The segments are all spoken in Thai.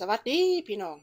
สวัสดีพี่น้อง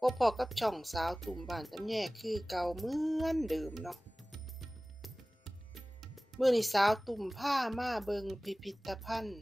พบพอกับช่องสาวตุ่มบ้านตำแยคือเก่าเหมือนเดิมเนาะเมื่อนี้สาวตุ่มผ้ามาเบิงพิพิธภัณฑ์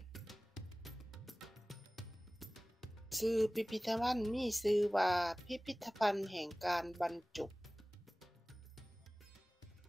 ซื้อพิพิธภัณฑ์มีซื้อว่าพิพิธภัณฑ์แห่งการบรรจบ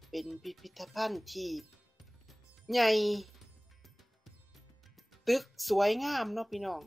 เป็นพิพิธภัณฑ์ที่ใหญ่ตึกสวยงามเนาะพี่น้อง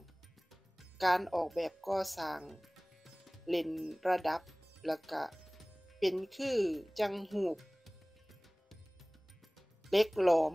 การออกแบบก่อสร้างเลนระดับแล้วก็เป็นคือจังหูบเล็กหลอม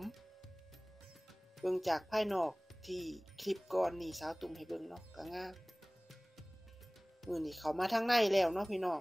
เบิ่งจากภายนอกที่คลิปก่อนนี่สาวตุ่มให้เบิ่งเนาะก็งามมือนี่เขามาทางในแล้วเนาะพี่น้อง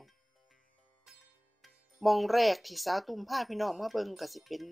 มองแรกที่สาวตุ่มผ้าพี่น้องมาเบิ่งก็สิเป็น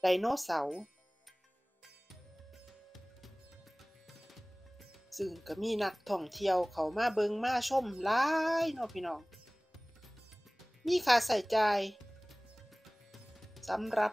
ไดโนเสาร์ ซึ่งก็มีนักท่องเที่ยวเขามาเบิงมาชมหลายเนาะพี่น้อง มีค่าใส่ใจสำหรับ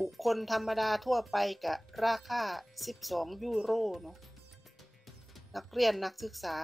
บุคคลธรรมดาทั่วไปกับราคา 12 ยูโรเนาะนักเรียนนักศึกษา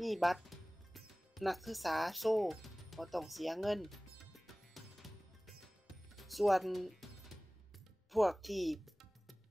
มีบัตร นักศึกษาโซ่ก็ต้องเสียเงิน ส่วนพวกที่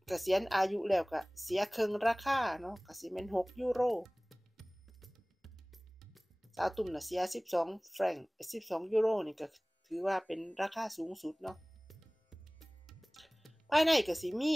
เกษียณอายุแล้วก็เสียเครึ่งราคาเนาะก็สิเป็น6ยูโรสาวตุ่มน่ะเสีย12แฟรงค์12ยูโรนี่ก็ถือว่าเป็นราคาสูงสุดเนาะภายในก็สิมี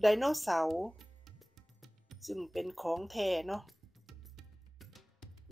ไดโนเสาร์ซึ่งเป็นของแท้เนาะ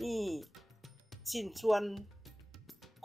มีชิ้นส่วน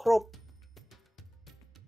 ครบ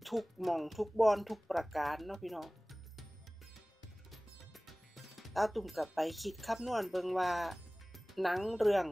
ทุกหม่องทุกบอนทุกประการเนาะพี่น้อง ตาตุ่มกับไปคิดคำนวณเบิงว่า หนังเรื่อง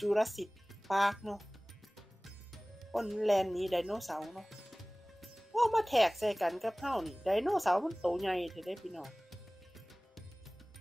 จูราสสิกพาร์คเนาะคนแลนนี้ไดโนเสาร์เนาะว่ามาแทกใส่กันกับเฮานี่ไดโนเสาร์มันโตใหญ่เถอะได้พี่น้อง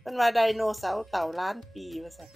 มันว่าไดโนเสาร์เต่าล้านปีว่าซั่น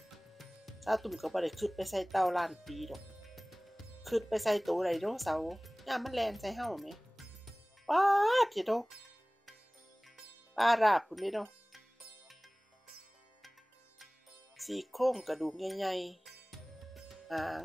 ตาตุ่มก็บ่ได้คิดไปใส่เต่าล้านปีดอกคิดไปใส่โตไดโนเสาร์ย่ามันแลนใส่เฮาแหมป้าดสิโตป้าราบพุ่นนี่เนา สี่โครงกระดูกใหญ่ๆหาง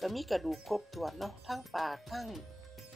ก็มีกระดูกครบถ้วนเนาะทั้งปากทั้ง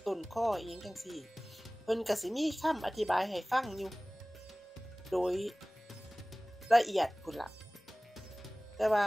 ต้นข้อเองจังสี่ เพิ่นก็สิมีคำอธิบายให้ฟังอยู่ โดยละเอียดพุ่นละแต่ว่า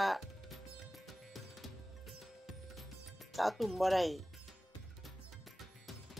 สาวตุ่มบ่ได้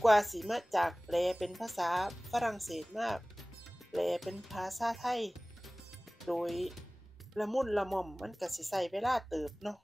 กว่าสิมาจากแปลเป็นภาษาฝรั่งเศสมาก แปลเป็นภาษาไทย โดย ละมุนละม่อมมันก็สิใส่เวลาเติบเนาะ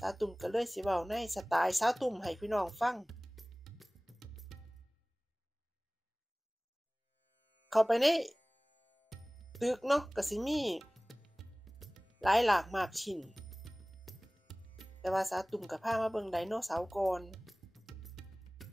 สาวตุ่มก็เลยสิเว้าในสไตล์สาวตุ่มให้พี่น้องฟัง เข้าไปในตึกเนาะก็สิมีหลายหลากมากชิ้นแต่ว่าสาวตุ่มกับผ้ามาเบิ่งไดโนเสาร์ก่อน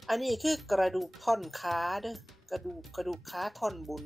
อันนี้คือกระดูกท่อนขาเด้อกระดูกกระดูกขาท่อนบน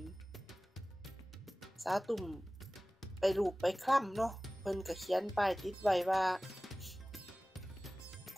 สาวตุ่ม รูปไปคล่ำเนาะเพิ่นก็เขียนป้ายติดไว้ว่า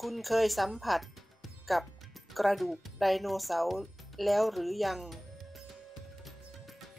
คุณเคยสัมผัสกับกระดูกไดโนเสาร์แล้วหรือยัง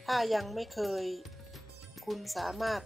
ถ้ายังไม่เคย คุณสามารถ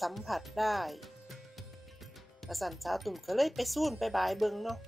สัมผัสได้ประสันสาวตุ่มก็เลยไปสู้นไปบายเบิงเนาะ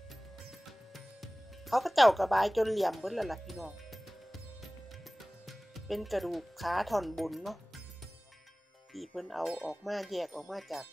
เขาก็เจ้ากระบายจนเหลี่ยมเบิดล้วล่ะพี่น้อง เป็นกระดูกขาท่อนบนเนาะ ที่เพิ่นเอาออกมาแยกออกมาจาก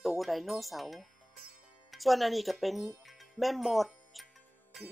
โตไดโนเสาร์ส่วนอันนี้ก็เป็นแมมมอส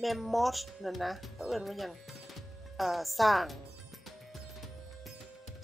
แมมมอสนั่นนะเขาเอิ้นว่ายังสร้าง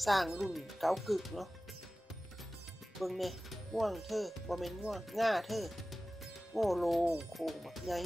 สร้างรุ่นเกากึกเนาะเบิ่งแน่ง่วงเธอบ่แม่นง่วงง่าเธอโง่โลงโค้งบักใหญ่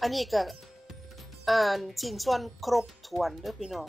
อันนี้ก็อ่านชิ้นส่วนครบถ้วนเด้อพี่น้อง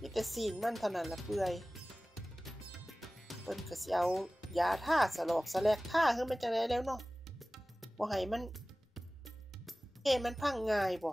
มีแต่ซีนมันเท่านั้นละเปื่อยเพิ่นก็สิเอายาท่าสลอกสแลกท่าคือมันจังไดแล้วเนาะบ่ให้มันเฮ้มันพังง่ายบ่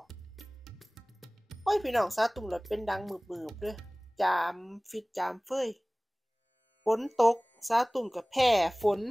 โอ้ยพี่น้องซาตุ่มแล้วเป็นดังมืบๆเด้อจามฟิตจามเฟยฝนตกซาตุ่มกับแพ้ฝน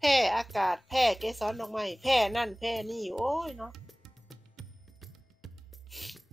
แพ้อากาศแพ้เกสรดอกไม้แพ้นั่นแพ้นี่ โอ้ยเนาะ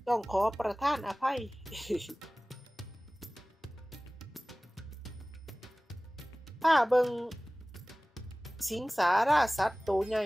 ต้องขอประท่านอภัย ถ้าเบิงสิงสาราสัตว์ตัวใหญ่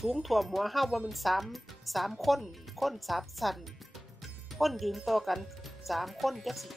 ถุงถั่วมหัวห้าว่ามันสามสามคนคนสามสันคนยืนต่อกันสามคนจักสี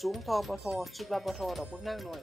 สูงทอบทอคิดว่าบทอดอกเบื้งนั่งหน่อย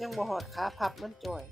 ยังบ่หอดขาพับมันจ่อย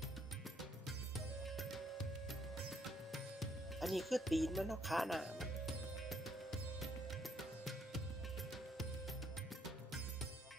นนี้คือตีนมันเนาะขาหนามัน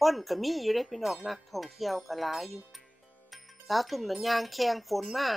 อ้นก็มีอยู่ได้พี่น้องนักท่องเที่ยวก็หลายอยู่ สาวตุ่มนันยางแข่งฝนมา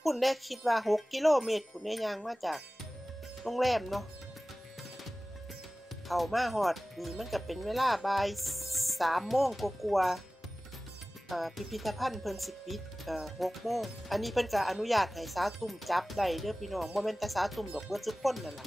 พุ่นได้คิดว่า6กิโลเมตรพุ่นได้ยางมาจากโรงแรมเนาะเข้ามาฮอดนี่มันก็เป็นเวลาบ่าย3โมงกว่าๆอ่า พิพิธภัณฑ์เพิ่นสิปิดเอ่อ6โมงอันนี้เพิ่นก็อนุญาตให้สาวตุ่มจับได้เด้อพี่น้องบ่แม่นแต่สาวตุ่มดอกเบิดทุกคนนั่นล่ะ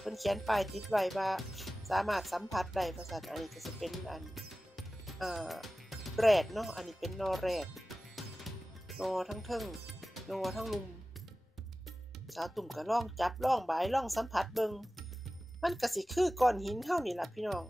เพิ่นเขียนป้ายติดไว้ว่าสามารถสัมผัสได้ว่าซั่นอันนี้ก็สิเป็นอันอ่าแรดเนาะอันนี้เป็นนอแรดนอทั้งเทิงนอทั้งลุม สาวตุ่มก็ล่องจับล่องบายล่องสัมผัสเบิงมันก็สิคือก้อนหินเท่านี่ล่ะพี่น้อง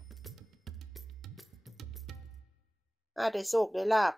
อาได้โศกได้ลาบ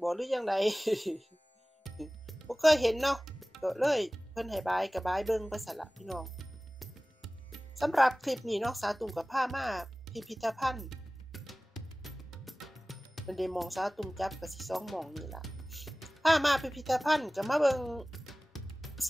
บ่หรือยังไดบ่เคยเห็นเนาะก็เลยเพิ่นให้บายกับบายเบิงไปสั่นละพี่น้องสำหรับคลิปนี้เนาะสาตุ่มกับผ้ามาพิพิธภัณฑ์มันได้มองสาตุ่มจับกับสิสองมองนี่ล่ะพามาพิพิธภัณฑ์ก็มาเบิง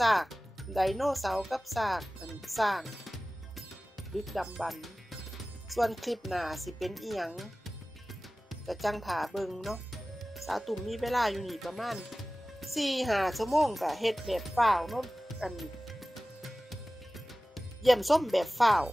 ซากไดโนเสาร์กับซากอันสร้างดึกดำบรรส่วนคลิปหน้าสิเป็นเอียงก็จังถาเบิงเนาะ สาวตุ่มมีเวลาอยู่นี่ประมาณ4-5ชั่วโมงก็เฮ็ดแบบฝ้าวเนาะอันเยี่ยมส้มแบบฝ้าว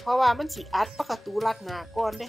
เพราะว่ามันสิอัดปกตูรัดหนาก่อนเด้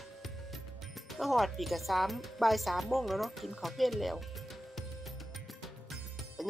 มาฮอดปีก็3บ่าย3โมงแล้วเนาะกินข้าวเพลนแล้ว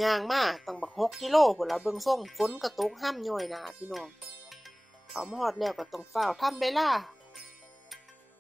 ย่างมาตั้งบักหกกิโลพุ่นละเบิงส่งฝนก็ตกห้ามย่อยนาพี่น้องเขามาฮอดแล้วก็ต้องฝ้าวทำเวลา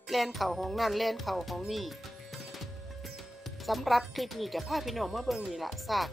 แลนเข้าห้องนั่นแลนเข้าห้องนี่ สำหรับคลิปนี้กับพาพี่น้องเมาเบิ่งนี่ละซาก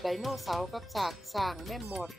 ไดโนเสาร์กับซากสร้างแม่มด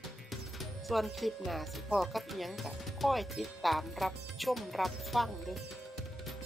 ส่วนคลิปหน้าสิพอกับอิหยังก็ค่อยติดตามรับชมรับฟังเด้อ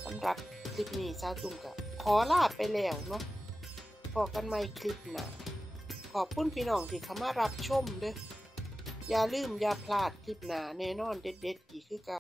สำหรับคลิปนี้ชาวตุ่มก็ขอลาไปแล้วเนาะพอกันใหม่คลิปหน้าขอบคุณพี่น้องที่เข้ามารับชมเด้ออย่าลืมอย่าพลาดคลิปหน้าแน่นอนเด็ดๆอีกคือกัน